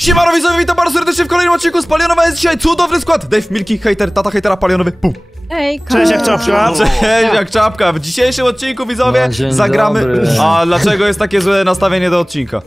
Siemano widzowie, witam bardzo serdecznie w kolejnym odcinku z Palionowa. Jest dzisiaj cudowny skład. Dave, Milki, hater, tata hatera, Palionowy, pum. Ej, Cześć, jak czapka? Cześć, jak czapka, w dzisiejszym odcinku widzowie No, zagramy... dobry. A dlaczego jest takie złe nastawienie do odcinka?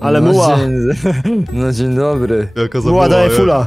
Ale no, muła. Dzień, no dzień dobry. Jaka Muła daje fula.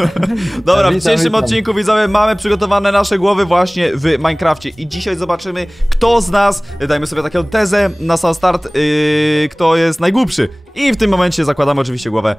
Dobra, w Witam, dzisiejszym witam. odcinku widzowie mamy przygotowane nasze głowy właśnie w Minecrafcie I dzisiaj zobaczymy, kto z nas, dajmy sobie taką tezę na sam start, yy, kto jest najgłupszy I w tym momencie zakładamy oczywiście głowę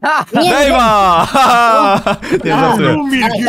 Dave'a! Nie, żartuję.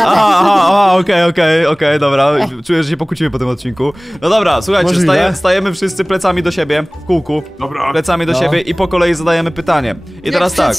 Aha, okej, okej, okej, dobra. Czuję, że się pokłócimy po tym odcinku. No dobra, słuchajcie, Możliwe. staje, stajemy wszyscy plecami do siebie, w kółku. Dobra. Plecami do No. siebie i po kolei zadajemy pytanie. I teraz tak.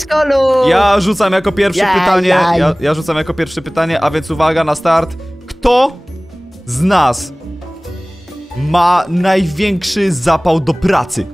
Ja rzucam jako pierwsze Jaj, pytanie. jaj. Ja, ja rzucam jako pierwsze pytanie, a więc uwaga na start. Kto z nas ma największy zapał do pracy?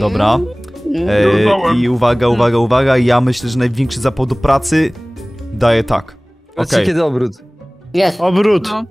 Dobra. E. I uwaga, uwaga, uwaga. Ja myślę, że największy zapał do pracy daje tak. Patrzcie Okej. kiedy obrót. Jest. Obrót. No.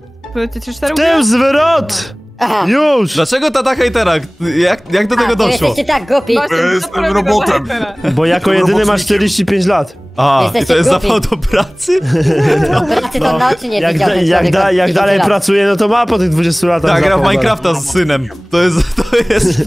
Ty cztery Tył zwrot! Aha. Już! Dlaczego tata hejtera? Jak, jak do tego A, wy doszło? jesteście tak głupi. Ja jestem robotem. Bo jako jedyny masz robotnikiem. 45 lat. A, i Jesteście to jest głupi. zapał do pracy? Pracy to na oczy nie Jak, widział. da, ten jak, człowiek da, od jak 50 dalej lat. pracuje, no to ma po tych 20 latach. Tak, gra w zapał, Minecrafta z synem. To jest, to jest,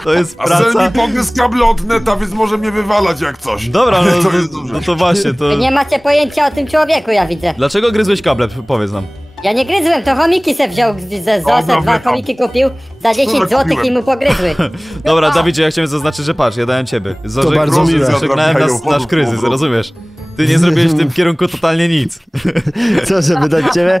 to jest A praca. mi pogryzł kable od neta, więc może mnie wywalać jak coś. Dobra, no, to jest dobrze. no to właśnie, to... Wy nie macie pojęcia o tym człowieku, ja widzę. Dlaczego gryzłeś kable? Powiedz nam. Ja nie gryzłem, to chomiki se wziął ze zosę, dwa chomiki kupił za 10 Dobra, złotych kupiłem. i mu pogryzły. Dobra, Dawidzie, ja chciałem zaznaczyć, że patrz, ja dałem ciebie. Zażeg- bardzo miłe. Zażegnałem nas, nasz kryzys, rozumiesz? Ty nie zrobiłeś w tym kierunku totalnie nic. Co, żeby dać ciebie?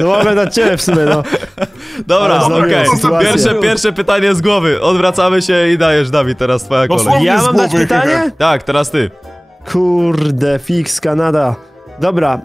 No mogę dać ciebie w sumie, no. Dobra, okej. sytuację. Pierwsze, pierwsze pytanie z głowy. Odwracamy się i dajesz, Dawid, teraz twoja kolej. Dosłownie Ja mam dać pytanie? Tak, teraz ty. Kurde, fix Kanada. Dobra.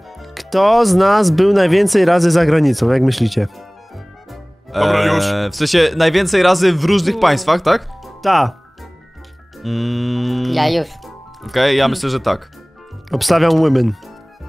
Kto z nas był najwięcej razy za granicą, jak myślicie? Dobra, już. Eee, w sensie najwięcej razy w różnych państwach, tak? Ta. Mm, Ja już. Okej, ja myślę, że tak. Obstawiam women.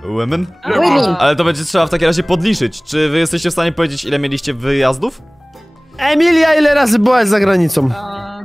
Women? Women. Ale to będzie trzeba w takim razie podliczyć. Czy wy jesteście w stanie powiedzieć, ile mieliście wyjazdów? Emilia, ile razy byłaś za granicą? A,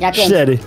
Ja pięć. Cztery.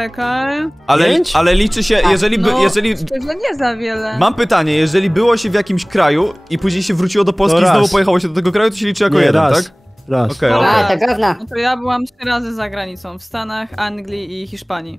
Czekaj. Ale, Pięć? ale liczy się, jeżeli by, No, jeżeli... Szczerze nie za wiele. Mam pytanie, jeżeli było się w jakimś kraju i później się wróciło do Polski i raz. znowu pojechało się do tego kraju, to się liczy jako Nie, jeden, raz. tak? Raz. Okej, okej. A, to. No to ja byłam trzy razy za granicą. W Stanach, Anglii i Hiszpanii.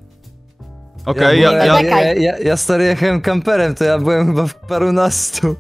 Okej, ja, byłem- ja, ja- ja, ja, ja stary jechałem kamperem, to ja byłem chyba w parunastu.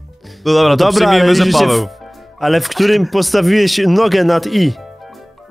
No dobra, to Dobra, przyjmijmy, że liczy się Paweł. Ale w którym postawiłeś nogę nad i?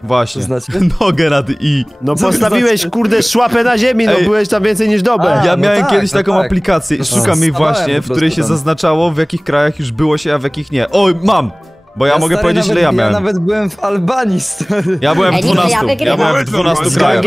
Właśnie. To znaczy? Nogę nad i. No Co postawiłeś, znaczy? kurde, szłapę na ziemi, no Ej. byłeś tam więcej niż dobę. A, Ja no miałem tak, kiedyś no taką tak. aplikację, No szukam jej właśnie, w której się tam. zaznaczało w jakich krajach już było się, a w jakich nie. O, mam! Bo ja, mogę stary, powiedzieć ile ja miałem. Ja nawet byłem w Albanii, stary. Ja byłem w Ej, nie, to ja 12. Ja byłem w 12 Z krajach.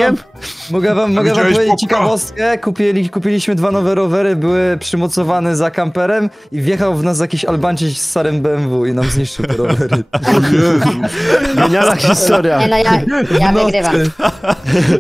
Mogę wam, mogę wam powiedzieć popka? ciekawostkę. Kupili, kupiliśmy dwa nowe rowery, były przymocowane za kamperem i wjechał w nas jakiś Albańczyk z starym BMW i nam zniszczył te rowery. O Jezu. Genialna historia. Nie no, ja, ja wygrywam.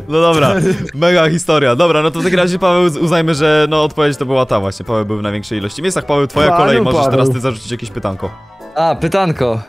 No dobra, mega historia. Dobra, no to w takim razie Paweł uznajmy, że no odpowiedź to była ta właśnie. Paweł był w największej ilości miejscach. Paweł, twoja Panu kolej, możesz Paweł. teraz ty zarzucić jakieś pytanko. A, pytanko.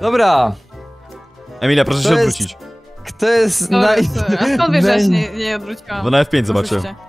Dobra, Emilia, proszę To się jest- odwrócić. kto jest, No, naj... A skąd wiesz, że ja się nie, nie odwróciłam? Bo na F5 zobaczyłem. Oczywiście.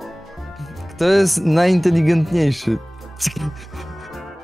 kto jest najinteligentniejszy?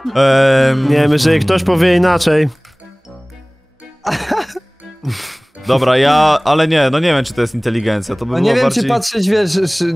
Ehm, Nie wiem, jeżeli ktoś powie inaczej. Dobra, ja, ale nie, no nie wiem czy to jest inteligencja, to by No było nie wiem, bardziej... czy patrzeć, wiesz, szy...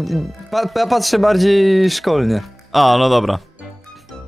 pa, ja patrzę bardziej szkolnie. A, no dobra.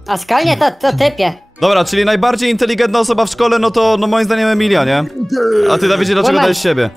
A skalnie to, to typie. Dobra, czyli najbardziej inteligentna osoba w szkole, no to no moim zdaniem Emilia, nie? A ty Dawidzie, dlaczego dałeś siebie?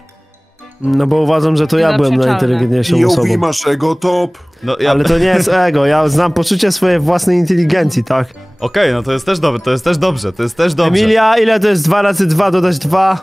No bo uważam, że to ja byłem najinteligentniejszą Jowi osobą. masz ego top. No ja... Ale to nie jest ego, ja znam poczucie swojej własnej inteligencji, tak? Okej, no to jest też dobre, to jest też dobrze, to jest też dobrze. Emilia, ile to jest 2 razy 2 dodać 2?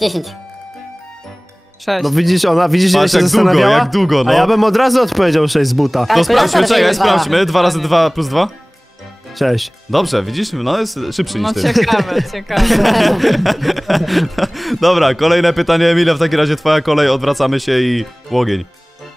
10. Sześć. No widzisz, ona, widzisz ile Patrz się jak długo, zastanawiała? jak długo, no. A ja bym od razu odpowiedział 6 z buta. To sprawdźmy, czekaj, wyjebała. sprawdźmy. 2 razy 2 plus 2? 6. Dobrze, widzisz? No jest szybszy No niż ty. ciekawe, ciekawe. Dobra, kolejne pytanie Emilia, w takim razie twoja kolej, odwracamy się i łogień.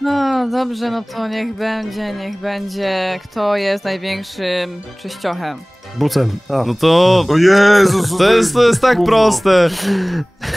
No dobrze, no to niech będzie, niech będzie. Kto jest największym czyściochem? Bucem. A. No to... O Jezus. To jest, to jest tak proste.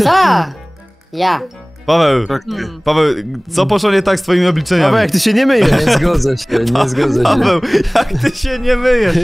Co? Ja. Paweł, Tak. Hmm. Paweł, co poszło nie tak z twoimi obliczeniami? Paweł, jak ty się nie myjesz. Nie zgodzę się, nie zgodzę się. Paweł, jak ty się nie myjesz?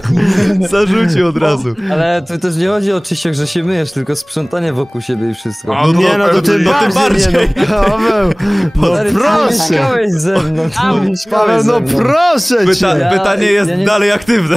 Zarzucił od razu. Ale tu też nie chodzi o czyściach, że się myjesz, tylko sprzątanie wokół siebie i wszystko. A, No nie, no to pewnie tym jest. bardziej, nie, no Paweł, no proszę. ze mną, Paweł, no proszę cię. Pytanie jest ja nie- dalej aktywne.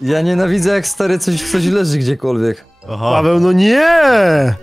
Ja nienawidzę jak stary coś, coś leży gdziekolwiek. Aha. Paweł, no nie!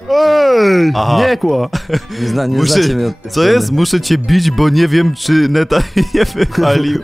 Ej, Aha. nie kło. Nie, zna, nie Muszę- znacie mnie od tej Co strony. jest? Muszę cię bić, bo nie wiem, czy neta nie wypalił.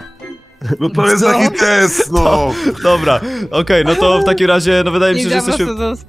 No to jest Co? taki test, no. Dobra, okej, no to w takim razie, no wydaje mi się, że jesteśmy,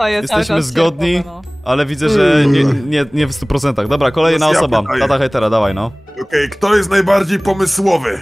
jesteśmy zgodni. no. ale widzę, że nie, nie, nie w 100%. Dobra, kolejna Teraz ja osoba. pytaję. Tata hejtera, dawaj no. Okej, kto jest najbardziej pomysłowy?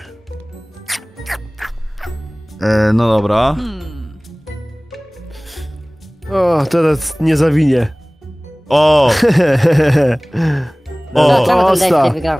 E, no dobra. Hmm. O, teraz nie zawinie. O! No, O! ten Osta. Dave nie wygrał?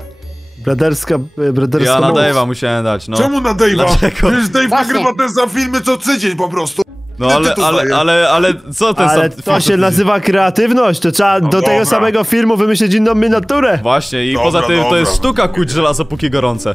Braderska, e, braderska Ja na moc. Dave'a musiałem dać, no. Czemu na Dave'a? Dlaczego? Przecież Dave Właśnie. nagrywa ten sam filmy co tydzień po prostu. No ale, to ale, ale, ale, co ten Ale sam... to się nazywa kreatywność, to trzeba No do tego dobra. samego filmu wymyślić inną miniaturę. Właśnie, i Dobra, poza tym to dobra. jest sztuka kuć żelazo póki gorące.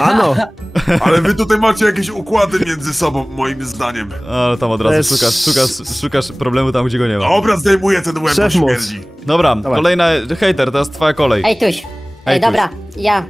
Ano, Ale wy tutaj macie jakieś układy między sobą, moim zdaniem. Ale tam od razu jest- szukasz, szukasz, szukasz problemu tam, gdzie go nie ma. Dobra, zdejmuję ten łeb, Szef śmierdzi. Dobra, Dawaj. kolejna, hejter, teraz twoja kolej. Ej, tuś. Ej, Ej, tuś. dobra, ja.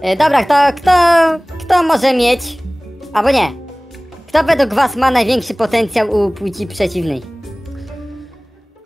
E, dobra, kto, kto, kto może mieć, albo nie. Kto według was ma największy potencjał u płci przeciwnej?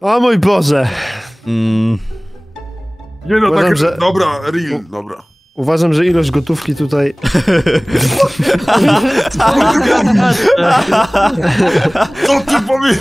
o mój Boże. Mm, Nie no, Uważam, takie... że- Dobra, real, dobra. Uważam, że ilość gotówki tutaj... Co ty powie...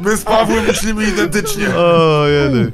My z Pawłem myślimy identycznie. o, jedy.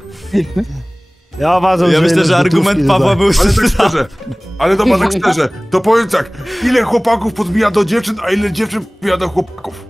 Ja uważam, Ja że myślę, że argument Pawła był Ale tak szczerze, ale dobra, tak szczerze, to powiem tak, ile chłopaków podbija do dziewczyn, a ile dziewczyn podbija do chłopaków?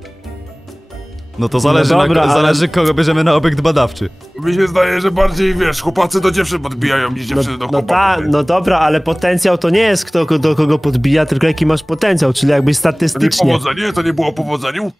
No to zależy, No dobra, na, ale- zależy kogo bierzemy na obiekt badawczy. Mi się zdaje, że bardziej, wiesz, chłopacy do dziewczyn podbijają niż No, dziewczyny do no, chłopaków. ta, nie? no dobra, ale potencjał to nie jest kto do kogo podbija, tylko jaki masz potencjał, czyli jakby To nie statystycznie. powodzenie? To nie było o powodzeniu?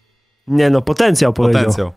Nie no, potencjał powiedział. Potencjał.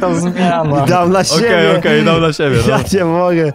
To zmiana. Dał na Okej, siebie. okej, dał na siebie. No, Ja nie mogę.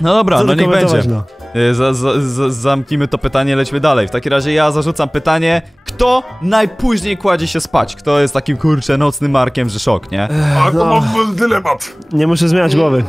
no dobra, Co no niech będzie. no. Za, za, za, zamknijmy to pytanie, lećmy dalej. W takim razie ja zarzucam pytanie, kto najpóźniej kładzie się spać? Kto jest takim kurczę nocnym markiem, że szok, nie? A to No. mam dylemat. Nie muszę zmieniać głowy.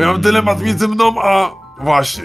Ja mam dylemat między mną, a... Właśnie.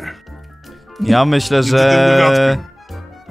Ja myślę, że...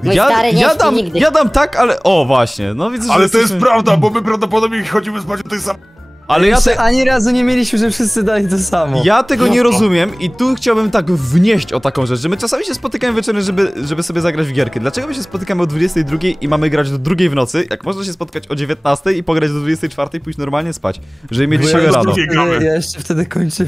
Mój Ja, stary nie ja, śpi dam, nigdy. ja dam tak, ale... O, właśnie, no widzę, że Ale to jest jesteśmy- prawda, bo my prawdopodobnie chodzimy spać o tej samej... Ale ja, te, ani razu nie mieliśmy, że wszyscy dali to samo. ja tego nie rozumiem i tu chciałbym tak wnieść o taką rzecz, że my czasami się spotykamy wieczorem, żeby, żeby sobie zagrać w gierkę. Dlaczego my się spotykamy o 22 i mamy grać do drugiej w nocy, jak można się spotkać o 19 i pograć do 24 i pójść normalnie spać, żeby mieć dzisiaj ja, rano. gramy. ja jeszcze wtedy kończę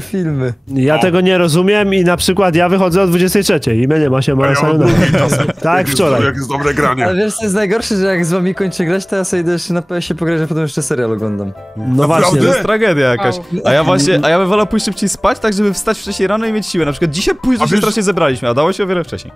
filmy. Ja O. tego nie rozumiem i na przykład ja wychodzę o 23 i mnie nie ma się ma ja. Tak, wczoraj. Jak jest dobre granie. Ale wiesz co jest najgorsze, że jak z wami kończę grać, to ja sobie idę jeszcze na PS-ie pograć, a potem jeszcze serial oglądam. No Naprawdę? właśnie. To jest tragedia jakaś. A ja właśnie, a ja bym wolał pójść szybciej spać, tak żeby wstać wcześniej rano i mieć siłę. Na przykład dzisiaj późno A się wiesz- strasznie zebraliśmy, a dało się o wiele wcześniej.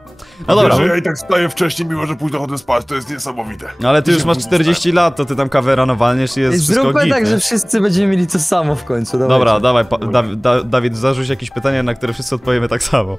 No Wiesz, dobra, że ja i tak wstaję wcześniej, mimo że późno chodzę spać, to jest niesamowite. no ale ty już masz późno 40 lat, to ty tam kawę rano walniesz i jest wszystko Zróbmy tak, nie? że wszyscy będziemy mieli to samo w końcu. Dawajcie. Dobra, dawaj, pa, da, da, Dawid, zarzuć jakieś pytanie, na które wszyscy odpowiemy tak samo.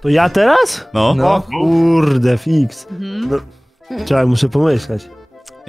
To ja teraz? No, No. O kurde, fix. Mhm. No, trzeba, muszę pomyśleć.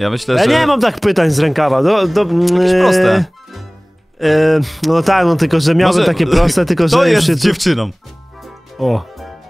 Ja myślę, Ja że... nie mam tak pytań z rękawa. Do, do, Jakieś proste. E, no tak, no tylko, że miałbym Może- takie proste, tylko że To jest dziewczyną. O.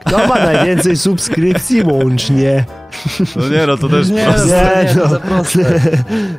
Kto ma najwięcej subskrypcji łącznie? No nie no, to też Nie, proste. Nie, nie, no. za proste.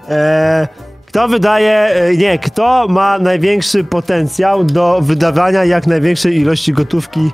E, kto wydaje... e, Nie, kto ma największy potencjał do wydawania jak największej ilości gotówki?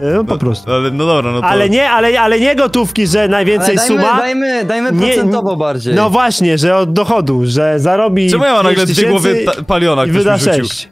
E, no po prostu. Ale, no dobra, no to... Ale nie, ale, ale nie gotówki, że najwięcej Ale dajmy, suma. dajmy, dajmy Nie, procentowo bardziej. No właśnie, że od dochodu, że zarobi. Czemu ja mam nagle 5 dwie głowy tysięcy ta, paliona, i wyda mi rzucił? 6.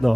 No.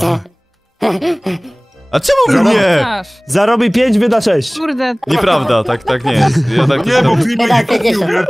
A czemu mnie? Aż. Zarobi 5, wyda 6. Kurde, Nieprawda, tak, tak nie jest. Ja tak, Nie, bo tak... Wydaj nie kupił, 50. nie?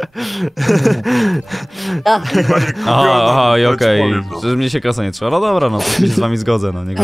No, nie kupił, Aha, no, aha, i okej, no. że mnie się kasa nie trzeba. No dobra, no to się z wami zgodzę, no nie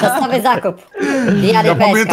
czasowy zakup. Ja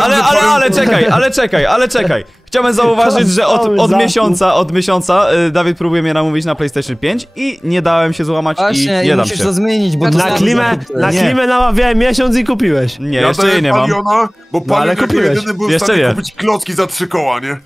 Ale, ale, ale czekaj, ale czekaj, ale czekaj. Chciałbym zauważyć, że od, od miesiąca, od miesiąca y, Dawid próbuje mnie namówić na PlayStation 5 i nie dałem się złamać Właśnie, i nie dam musisz się. to zmienić, bo to Na jest klimę, na Nie. klimę namawiałem miesiąc i kupiłeś. Nie, ja jeszcze jej nie mam. Paliona, bo No, ale kupiłeś. jedyny był w Jeszcze stanie nie. kupić klocki za trzy koła, nie?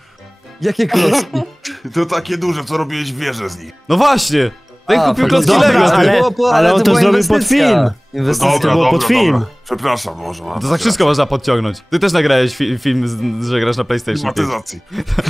Jakie klocki? To takie duże, co robiłeś wieże z nich. No właśnie! Ten A, kupił no klocki dobra, Lego. ty. ale- po- ale on to to zrobił pod film. Inwestycja. Dobra, było dobra, pod film. dobra. Przepraszam, może. To za wszystko można podciągnąć. Ty też nagrałeś fi film, z, że grasz na PlayStation 5. Klimatyzacji.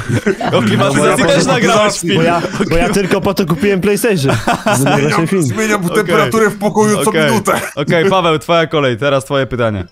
O klimatyzacji No, też nagrałeś film. Bo ja, bo ja tylko po to kupiłem PlayStation. Zmieniam Zmieniam, film. zmieniam Okej. temperaturę w pokoju co Okej. minutę. Okej, Paweł, twoja kolej, teraz twoje pytanie.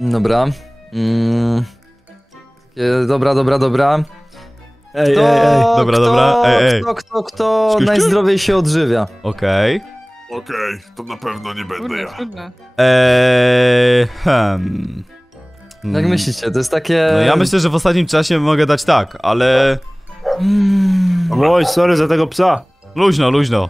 Dobra. Mm. Dobra, dobra, dobra. Ej, ej, Kto, ej. Dobra, kto, dobra, ej, ej. Kto, kto, kto najzdrowiej się odżywia? Okej. Okej, to na pewno nie będę Trudne, ja. trudne. Eee, hmm. Jak Hmm. myślicie? To jest takie... No ja myślę, że w ostatnim czasie mogę dać tak, ale... Oj, sorry za tego psa. Luźno, luźno.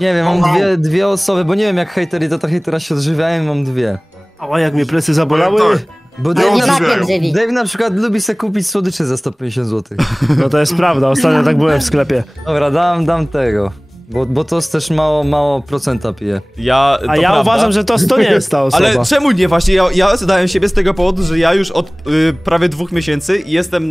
Nie wiem, mam dwie, dwie osoby, bo nie wiem jak hejter i tata hejtera się odżywiają, mam dwie. O, jak mnie plecy zabolały. Tak. Bo Dave, makiem żywi. Dave na przykład lubi sobie kupić słodycze za 150 zł. No to jest prawda, ostatnio tak byłem w sklepie. Dobra, dam, dam tego. Bo, bo to też mało, mało procenta pije. Ja, A ja prawda. uważam, że to, to nie jest ta osoba. Ale czemu nie? Właśnie ja, ja zadałem siebie z tego powodu, że ja już od y, prawie dwóch miesięcy jestem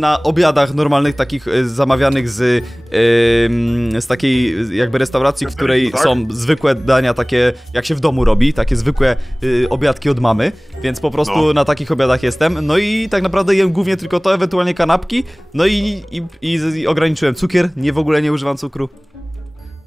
na obiadach normalnych, takich y, zamawianych z, y, z takiej jakby restauracji, w której Tak? są zwykłe dania takie, jak się w domu robi, takie zwykłe y, obiadki od mamy, więc po prostu No. na takich obiadach jestem. No i tak naprawdę jem głównie tylko to, ewentualnie kanapki, no i, i, i, i ograniczyłem cukier, nie w ogóle nie używam cukru.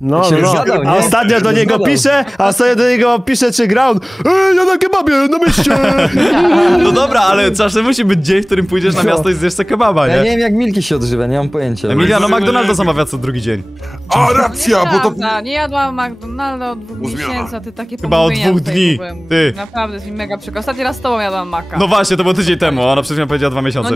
No, się no, zgadał, nie? A ostatnio do niego zgadał. piszę, a ostatnio do niego piszę, czy gra on Ej, ja na kebabie, na mieście! No dobra, ale czasem musi być dzień, w którym pójdziesz na miasto i zjesz sobie kebaba, Ja nie nie? wiem jak Milki się odżywia, nie mam pojęcia. Emilia, no Emilia- McDonalda zamawia co drugi dzień. A, racja, bo to... Nie jadłam McDonalda od dwóch Uzmiana. miesięcy, a ty takie Chyba od dwóch dni, ty. Naprawdę, jest mi mega przykro. Ostatni raz z tobą jadłam maka. No właśnie, to było tydzień temu, a ona przecież mi powiedziała dwa miesiące, No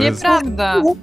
więc... nieprawda. Dobra,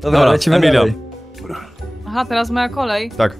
Dobra, lecimy Emilia. dalej. Aha, teraz moja kolej. Tak.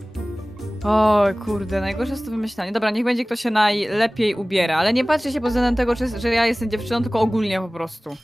O kurde, najgorsze jest to wymyślanie. Dobra, niech będzie kto się najlepiej ubiera, ale nie patrzcie się pod względem tego, czy, że ja jestem dziewczyną, tylko ogólnie po prostu.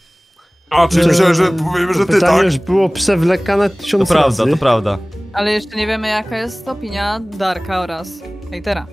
A, czyli że, że powiemy, że ty Pytanie tak? już było przewlekane To tysiąc prawda, razy. to prawda. Ale jeszcze nie wiemy jaka jest opinia Darka oraz hejtera.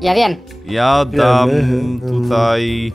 Ja wiem. Ja dam Wiemy. tutaj...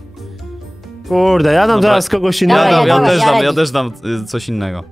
Kurde, ja dam Dobra. teraz kogoś Ja, Dawaj, innego. dam, ja dawaj, też ja dam, ja też dam y, coś innego.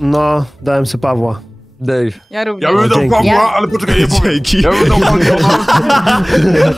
No, dałem sobie Pawła. Dave. Ja również. Ja bym dał. Pawła, Ja- ale poczekaj, nie powiem. Dzięki. Ja bym dał Paliona,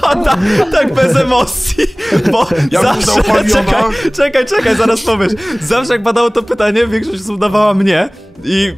A tak, tak bez emocji, bo Ja bym zawsze... dał Paliona. Czekaj, czekaj, czekaj, zaraz powiesz. Zawsze jak padało to pytanie, większość osób dawała mnie i,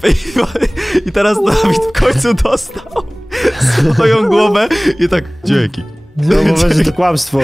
i, i teraz Dawid w końcu dostał swoją głowę i tak, dzięki. No bo wiesz, że to kłamstwo.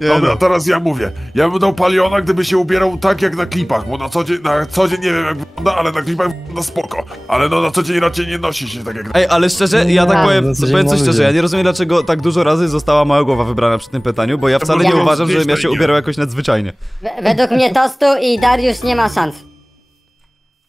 Nie, Dobra, no. teraz ja mówię. Ja bym dał Paliona, gdyby się ubierał tak jak na klipach, bo na co dzień, na co dzień nie wiem jak wygląda, ale na klipach wygląda spoko. Ale no na co dzień raczej nie nosi się tak jak na... Ej, ale szczerze, ja tak No, powiem, no, powiem coś szczerze, ja nie rozumiem dlaczego tak dużo razy została moja głowa wybrana przy tym pytaniu, bo ja wcale nie uważam, żebym ja się ubierał jakoś nadzwyczajnie. We- Według mnie Tostu i Dariusz nie ma szans.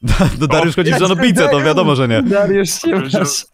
Do Dariusz chodzi w żonobijce, to wiadomo, że nie. Dariusz nie ma szans.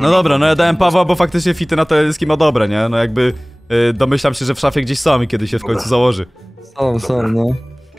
No dobra, no ja dałem Pawła, bo faktycznie fity na teledyski ma dobre, nie? No jakby y, domyślam się, że w szafie gdzieś są i kiedy się w końcu założy. Są, są, no.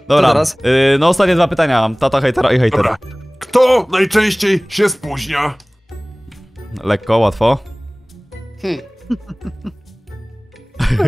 Dobra, teraz? y, no ostatnie dwa pytania mam. Tata hejtera i hejtera. Dobra. Kto najczęściej się spóźnia? Lekko, łatwo.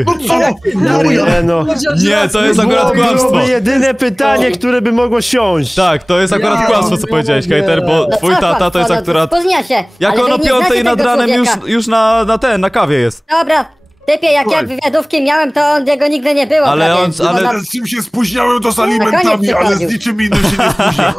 No co? No nie, no. Nie, to jest akurat Byłoby kłamstwo. jedyne pytanie, które by mogło siąść. Tak, to jest akurat Ja, kłamstwo, co ja powiedziałeś, hejter, bo No twój tata to jest no akurat... Spóźnia się. Jak ale on o piątej nad ranem już, już na, na ten, na kawie jest. Dobra, typie, jak ja Słuchaj. wywiadówki miałem, to on jego nigdy nie było. Ale prawie. on- No, ale- no, Z czym się spóźniałem, to z alimentami, ale z niczym innym się nie spóźniałem.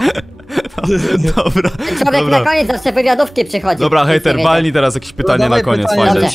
Dobra, człowiek dobra. na koniec zawsze wywiadówki przychodzi. Dobra, hejter, walnij teraz jakieś pytanie No na koniec, pytanie,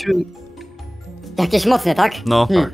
Jakieś mocne, tak? No. Hmm.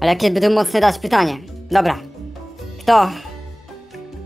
Ale jakie będą mocne dać pytanie? Dobra. Kto?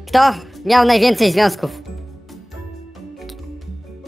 Kto miał najwięcej związków?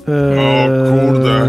Eee, kurde.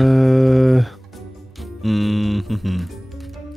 Mm, mhm.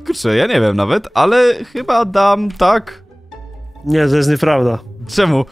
Kurczę, ja nie wiem nawet, ale chyba dam tak. Nie, to jest nieprawda. Czemu?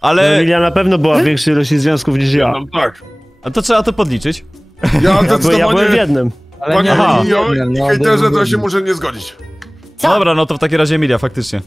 Ale... Ale. Emilia na pewno była w większej ilości związków niż ja. No tak. A to trzeba to podliczyć. Ja Ja, by, ja byłem w jednym. Ale Panie nie. Emilio nie, i no, hejterze, to dobra. się muszę nie zgodzić. Co? Dobra, no to w takim razie Emilia, faktycznie.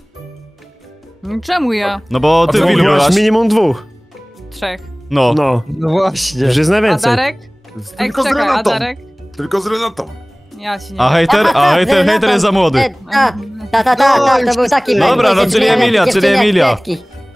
Czemu ja? No bo ty A w co ilu Byłaś minimum dwóch. Trzech. No. No, No właśnie. już jest A najwięcej. Darek? Ej, Tylko z czekaj, a Renatą. Darek? Tylko z Renatą. Ja ci nie A hejter? A hejter, hejter jest za młody. E, Ta, ta, ta, ta, ta, to był taki Dobra, no, czyli Emilia, czyli Emilia.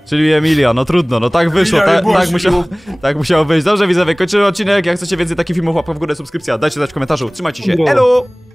Czyli Emilia, no trudno, no tak wyszło, Emilia, tak, tak, musiało, tak musiało wyjść. Dobrze widzowie, kończymy odcinek, jak chcecie więcej takich filmów, łapka w górę, subskrypcja, dajcie znać w komentarzu, trzymajcie się, elo!